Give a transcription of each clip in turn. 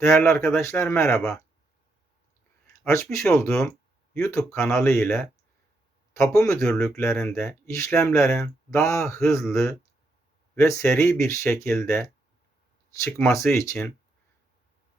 Değerli arkadaşlar merhaba. Açmış olduğum YouTube kanalı ile tapu müdürlüklerinde işlemlerin daha hızlı ve seri bir şekilde çıkması için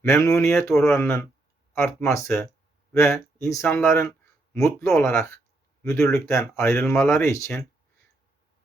memnuniyet oranının artması ve insanların mutlu olarak müdürlükten ayrılmaları için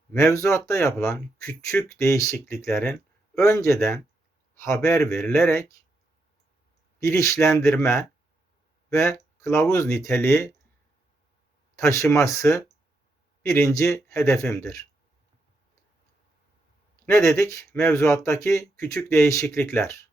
mevzuatta yapılan küçük değişikliklerin önceden haber verilerek bilinçlendirme ve kılavuz niteliği taşıması birinci hedefimdir. Ne dedik? Mevzuattaki küçük değişiklikler.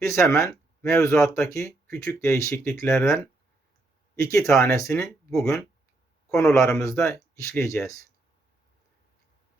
Biz hemen mevzuattaki küçük değişikliklerden iki tanesini bugün konularımızda işleyeceğiz.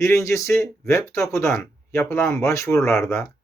Birincisi web tapudan yapılan başvurularda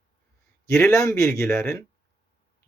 girilen bilgilerin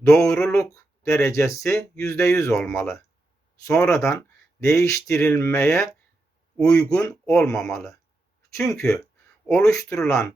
doğruluk derecesi %100 olmalı. Sonradan değiştirilmeye uygun olmamalı. Çünkü oluşturulan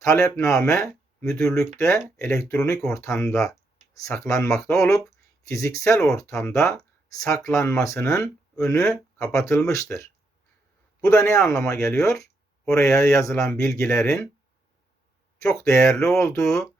talepname müdürlükte elektronik ortamda saklanmakta olup fiziksel ortamda saklanmasının önü kapatılmıştır. Bu da ne anlama geliyor? Oraya yazılan bilgilerin çok değerli olduğu,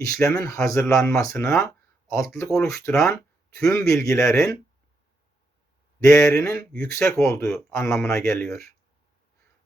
işlemin hazırlanmasına altlık oluşturan tüm bilgilerin değerinin yüksek olduğu anlamına geliyor.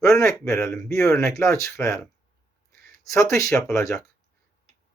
Örnek verelim, bir örnekle açıklayalım. Satış yapılacak.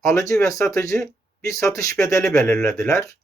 Alıcı ve satıcı bir satış bedeli belirlediler.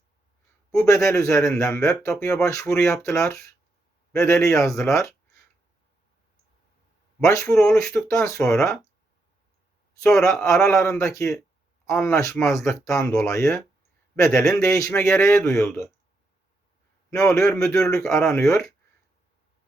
Bu bedel üzerinden web tapuya başvuru yaptılar. Bedeli yazdılar. Başvuru oluştuktan sonra sonra aralarındaki anlaşmazlıktan dolayı bedelin değişme gereği duyuldu. Ne oluyor? Müdürlük aranıyor.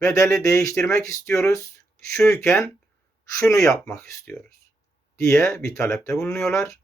Bedeli değiştirmek istiyoruz. Şuyken şunu yapmak istiyoruz diye bir talepte bulunuyorlar.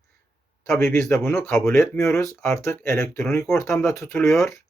Tabii biz de bunu kabul etmiyoruz. Artık elektronik ortamda tutuluyor.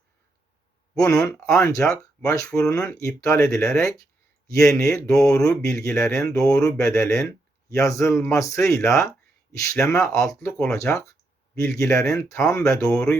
Bunun ancak başvurunun iptal edilerek yeni doğru bilgilerin, doğru bedelin yazılmasıyla işleme altlık olacak bilgilerin tam ve doğru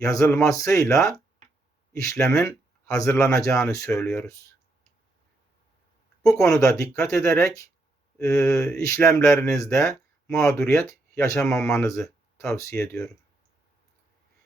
yazılmasıyla işlemin hazırlanacağını söylüyoruz. Bu konuda dikkat ederek e, işlemlerinizde mağduriyet yaşamamanızı tavsiye ediyorum.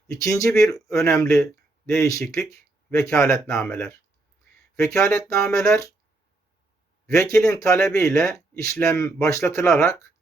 İkinci bir önemli değişiklik vekaletnameler. Vekaletnameler vekilin talebiyle işlem başlatılarak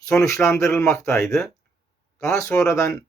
sonuçlandırılmaktaydı. Daha sonradan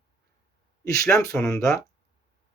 işlem sonunda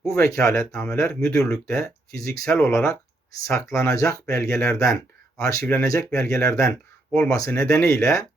bu vekaletnameler müdürlükte fiziksel olarak saklanacak belgelerden, arşivlenecek belgelerden olması nedeniyle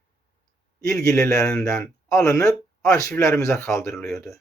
ilgililerinden alınıp arşivlerimize kaldırılıyordu.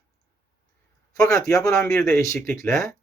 Fakat yapılan bir değişiklikle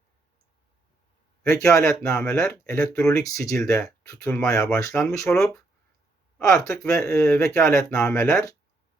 vekaletnameler elektronik sicilde tutulmaya başlanmış olup artık ve, e, vekaletnameler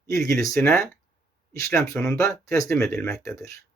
ilgilisine işlem sonunda teslim edilmektedir.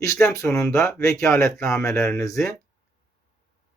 İşlem sonunda vekaletnamelerinizi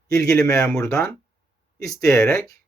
ilgili memurdan isteyerek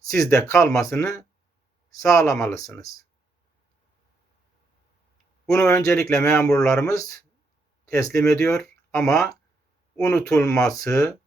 sizde kalmasını sağlamalısınız. Bunu öncelikle memurlarımız teslim ediyor ama unutulması,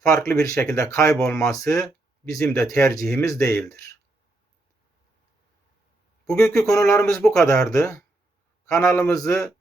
farklı bir şekilde kaybolması bizim de tercihimiz değildir. Bugünkü konularımız bu kadardı. Kanalımızı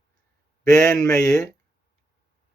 beğenmeyi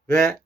ve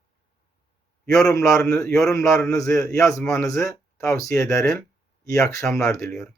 yorumlarını yorumlarınızı yazmanızı tavsiye ederim. İyi akşamlar diliyorum.